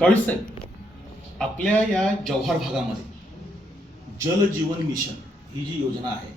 गावीस साहेब आपल्या या जव्हार भागामध्ये जल जीवन मिशन ही जी योजना आहे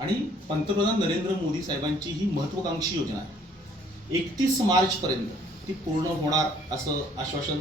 आणि पंतप्रधान नरेंद्र मोदी साहेबांची ही महत्वाकांक्षी योजना आहे एकतीस मार्चपर्यंत ती पूर्ण होणार असं आश्वासन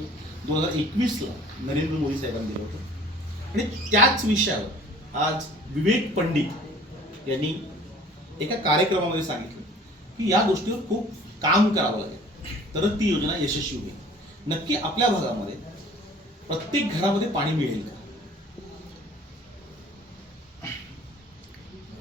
दोन हजार एकवीसला नरेंद्र मोदी साहेबांनी दिलं होतं. आणि त्याच विषयावर आज विवेक पंडित यांनी एका कार्यक्रमामध्ये सांगितलं की या गोष्टीवर खूप काम करावं लागेल. तरच ती योजना यशस्वी होईल. नक्की आपल्या भागामध्ये प्रत्येक घरामध्ये पाणी मिळेल का?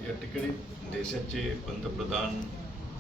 या ठिकाणी देशाचे पंतप्रधान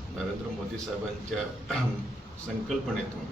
नरेंद्र मोदी साहेबांच्या संकल्पनेतून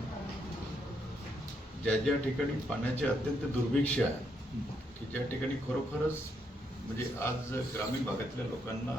ज्या ज्या ठिकाणी पाण्याचे अत्यंत दुर्भिक्ष आहे की ज्या ठिकाणी खरोखरच म्हणजे आज ग्रामीण भागातल्या लोकांना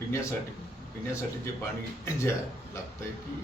पिण्यासाठी पिण्यासाठी जे पाणी जे आहे लागतंय की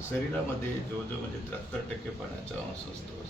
शरीरामध्ये जवळजवळ म्हणजे त्र्याहत्तर टक्के पाण्याचा अंश असतो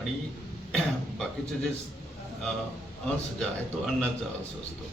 आणि बाकीचे जे अंश जे आहे तो अन्नाचा अंश असतो.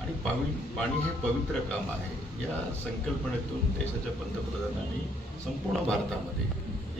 आणि पावी पाणी हे पवित्र काम आहे. या संकल्पनेतून देशाच्या पंतप्रधानांनी संपूर्ण भारतामध्ये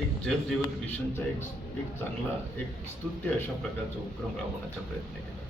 एक जल जीवन मिशनचा एक एक चांगला एक स्तुत्य अशा प्रकारचा उपक्रम राबवण्याचा प्रयत्न केला.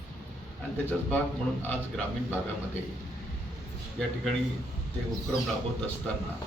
आणि त्याचाच भाग म्हणून आज ग्रामीण भागामध्ये या ठिकाणी ते उपक्रम राबवत असताना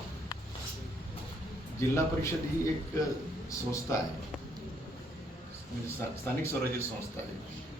जिल्हा परिषद ही एक संस्था आहे. म्हणजे स्था- स्थानिक स्वराज्य संस्था आहे.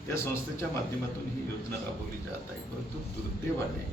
त्या संस्थेच्या माध्यमातून ही योजना राबवली जात आहे. परंतु दुर्दैवाने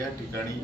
या ठिकाणी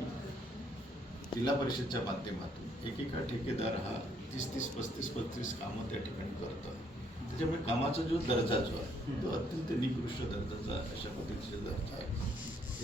जिल्हा परिषदच्या माध्यमातून एकेका ठेकेदार हा तीस तीस पस्तीस पस्तीस कामं त्या ठिकाणी करतो त्याच्यामुळे कामाचा जो दर्जा जो आहे तो अत्यंत निकृष्ट दर्जाचा अशा पद्धतीचा दर्जा आहे.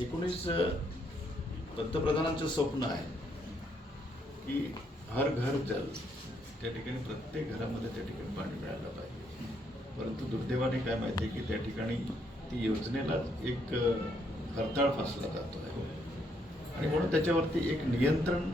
एकोणीस पंतप्रधानांचं स्वप्न आहे की हर घर जल त्या ठिकाणी प्रत्येक घरामध्ये त्या ठिकाणी पाणी मिळालं पाहिजे. परंतु दुर्दैवाने काय माहिती आहे की त्या ठिकाणी ती योजनेलाच एक हरताळ फासला जातो आहे. आणि म्हणून त्याच्यावरती एक नियंत्रण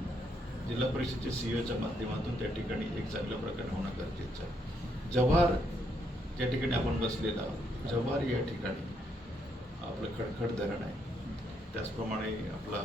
जिल्हा परिषदेच्या सीईओच्या माध्यमातून त्या ठिकाणी एक चांगल्या प्रकारे होणं गरजेचं आहे. जव्हार ज्या ठिकाणी आपण बसलेला आहोत जव्हार या ठिकाणी आपलं खडखड धरण आहे. त्याचप्रमाणे आपला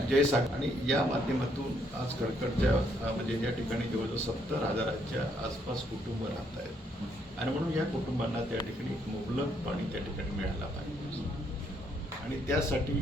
जयसाग आणि या माध्यमातून आज खडकडच्या म्हणजे या ठिकाणी जवळजवळ सत्तर हजाराच्या आसपास कुटुंब राहत आहेत आणि म्हणून या कुटुंबांना त्या ठिकाणी एक मुबलक पाणी त्या ठिकाणी मिळायला पाहिजे. आणि त्यासाठी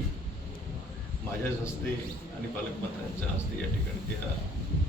माझ्याच हस्ते आणि पालकमंत्र्यांच्या हस्ते या ठिकाणी त्या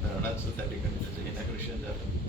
धरणाचं त्या ठिकाणी त्याचं इनॅग्रेशन झालं.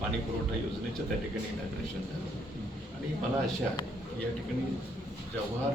पाणी पुरवठा योजनेचं त्या ठिकाणी इनॅग्रेशन झालं. आणि मला आशा आहे या ठिकाणी जव्हार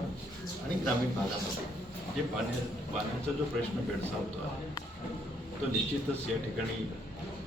आणि ग्रामीण भागामध्ये. जे पाण्या पाण्याचा जो प्रश्न भेडसावतो आहे तो निश्चितच या ठिकाणी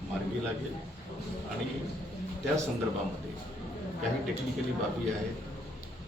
मार्गी लागेल. आणि त्या संदर्भामध्ये काही टेक्निकली बाबी आहेत.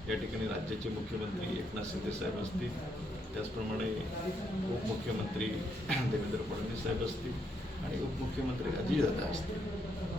या ठिकाणी राज्याचे मुख्यमंत्री एकनाथ शिंदे साहेब असतील. त्याचप्रमाणे उपमुख्यमंत्री देवेंद्र फडणवीस साहेब असतील आणि उपमुख्यमंत्री अजितदादा असतील.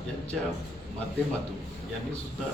यांच्या माध्यमातून यांनी सुद्धा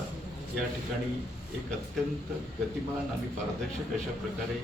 या ठिकाणी एक अत्यंत गतिमान आणि पारदर्शक अशा प्रकारे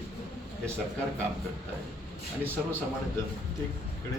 हे सरकार काम करत आहे. आणि सर्वसामान्य जनतेकडे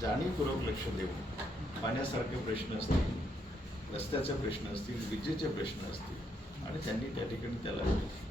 जाणीवपूर्वक लक्ष देऊन पाण्यासारखे प्रश्न असतील रस्त्याचे प्रश्न असतील विजेचे प्रश्न असतील आणि त्यांनी त्या ठिकाणी त्याला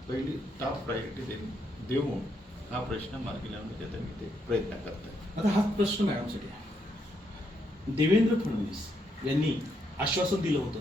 पहिली टॉप प्रायोरिटी दे देऊन हा प्रश्न मार्गी लावण्याचा त्यांनी ते प्रयत्न करत आहेत. आता हा प्रश्न मॅडमसाठी देवेंद्र फडणवीस यांनी आश्वासन दिलं होतं.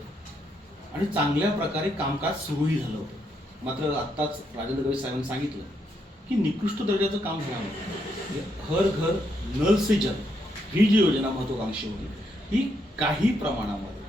आणि चांगल्या प्रकारे कामकाज सुरूही झालं होतं. मात्र आत्ताच राजेंद्र गवई साहेबांनी सांगितलं की निकृष्ट दर्जाचं काम झाल्यामुळे म्हणजे हर घर नल से जल ही जी योजना महत्वाकांक्षी होती ही काही प्रमाणामध्ये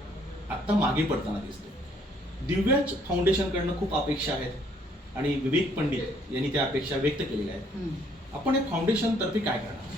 आत्ता मागे पडताना दिसते. दिव्याच फाउंडेशनकडनं खूप अपेक्षा आहेत आणि विवेक पंडित यांनी त्या अपेक्षा व्यक्त केलेल्या आहेत. आपण या फाउंडेशन तर्फे काय करणार?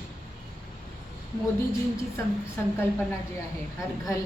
मोदीजींची सं- संकल्पना जी आहे हर घर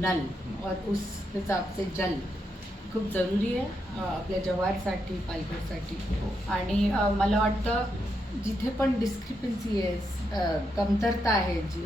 नल और उस हिसाब से जल खूप जरुरी आहे आपल्या जवारसाठी पालघरसाठी. आणि मला वाटतं जिथे पण डिस्क्रिपन्सी आहे कमतरता आहे जी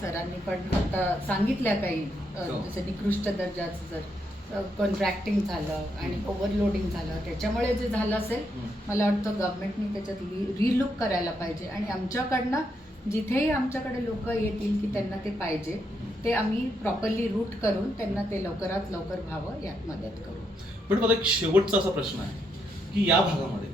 सरांनी पण आता सांगितल्या काही हो. जसं निकृष्ट दर्जाचं जर कॉन्ट्रॅक्टिंग झालं आणि ओव्हरलोडिंग झालं त्याच्यामुळे जे झालं असेल मला वाटतं गव्हर्नमेंटनी त्याच्यात रिलुक करायला पाहिजे. आणि आमच्याकडनं जिथेही आमच्याकडे लोक येतील की त्यांना ते पाहिजे ते आम्ही प्रॉपरली रूट करून त्यांना ते लवकरात लवकर व्हावं यात मदत करू. पण मला एक शेवटचा असा प्रश्न आहे की या भागामध्ये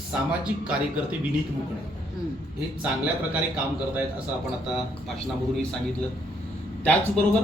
सामाजिक कार्यकर्ते विनीत मुकणे. हे चांगल्या प्रकारे काम करतायत असं आपण आता भाषणामधूनही सांगितलं. त्याचबरोबर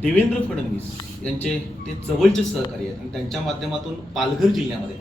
देवेंद्र फडणवीस यांचे ते जवळचे सहकारी आहेत आणि त्यांच्या माध्यमातून पालघर जिल्ह्यामध्ये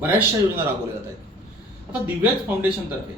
बऱ्याचशा योजना राबवल्या जात आहेत. आता दिव्याच फाउंडेशनतर्फे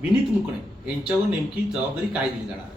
विनीत मुकणे यांच्यावर नेमकी जबाबदारी काय दिली जाणार आहे?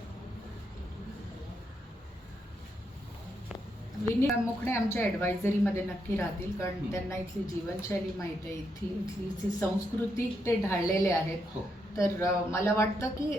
विनीत मुखणे आमच्या ॲडवायझरीमध्ये नक्की राहतील कारण हं. त्यांना इथली जीवनशैली माहीत आहे इथली इथली इथली संस्कृती ते ढाळलेले आहेत. हो. तर मला वाटतं की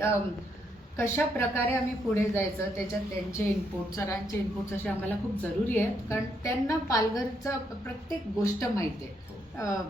कशा प्रकारे आम्ही पुढे जायचं त्याच्यात त्यांचे इनपुट सरांचे इनपुट्स असे आम्हाला खूप जरुरी आहेत कारण त्यांना पालघरचं प्रत्येक गोष्ट माहीत आहे. अ,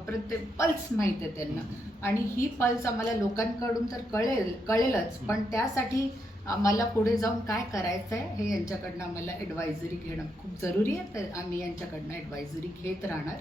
प्रत्येक पल्स माहीत आहे त्यांना. आणि ही पल्स आम्हाला लोकांकडून तर कळेल कळेलच. पण त्यासाठी आम्हाला पुढे जाऊन काय करायचं आहे हे यांच्याकडनं आम्हाला ॲडवायझरी घेणं खूप जरुरी आहे. तर आम्ही यांच्याकडनं ॲडवायझरी घेत राहणार.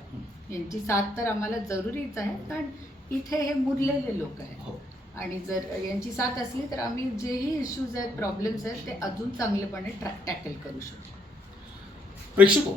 यांची साथ तर आम्हाला जरुरीच आहे कारण इथे हे मुरलेले लोक आहेत. हो. आणि जर यांची साथ असली तर आम्ही जेही इश्यूज आहेत प्रॉब्लेम्स आहेत ते अजून चांगलेपणे ट्रॅ टॅकल करू शकतो. प्रेक्षको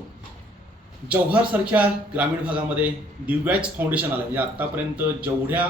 जव्हारसारख्या ग्रामीण भागामध्ये दिव्याच फाउंडेशन आलं म्हणजे आत्तापर्यंत जेवढ्या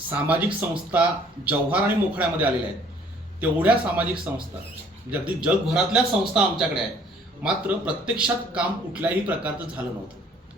सामाजिक संस्था जव्हार आणि मोखड्यामध्ये आलेल्या आहेत तेवढ्या सामाजिक संस्था म्हणजे अगदी जगभरातल्या संस्था आमच्याकडे आहेत मात्र प्रत्यक्षात काम कुठल्याही प्रकारचं झालं नव्हतं.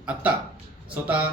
आत्ता स्वतः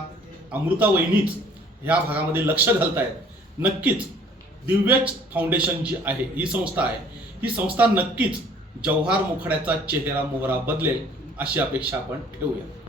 अमृता वहिनीच ह्या भागामध्ये लक्ष घालतायत. नक्कीच दिव्यच फाउंडेशन जी आहे ही संस्था आहे ही संस्था नक्कीच जव्हार मोखड्याचा चेहरा मोहरा बदलेल. अशी अपेक्षा आपण ठेवूया.